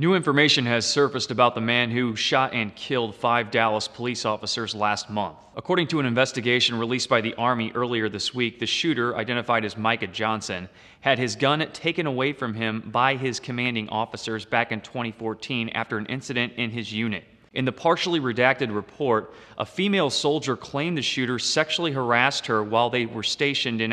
New information has surfaced about the man who shot and killed five Dallas police officers last month. According to an investigation released by the Army earlier this week, the shooter, identified as Micah Johnson, had his gun taken away from him by his commanding officers back in 2014 after an incident in his unit. In the partially redacted report, a female soldier claimed the shooter sexually harassed her while they were stationed in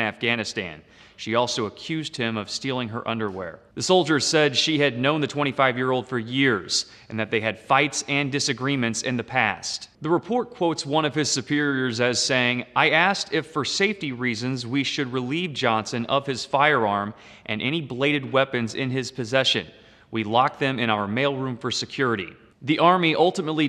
Afghanistan. She also accused him of stealing her underwear. The soldier said she had known the 25 year old for years and that they had fights and disagreements in the past. The report quotes one of his superiors as saying, I asked if for safety reasons we should relieve Johnson of his firearm and any bladed weapons in his possession. We locked them in our mailroom for security. The Army ultimately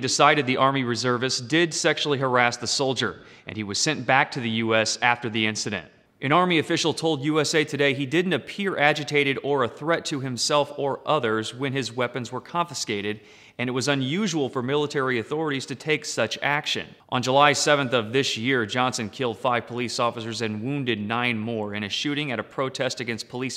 decided the Army reservist did sexually harass the soldier, and he was sent back to the U.S. after the incident. An Army official told USA Today he didn't appear agitated or a threat to himself or others when his weapons were confiscated, and it was unusual for military authorities to take such action. On July 7th of this year, Johnson killed five police officers and wounded nine more in a shooting at a protest against police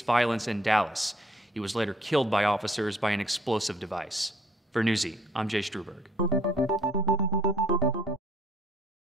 violence in Dallas. He was later killed by officers by an explosive device. For Newsy, I'm Jay Strubberg.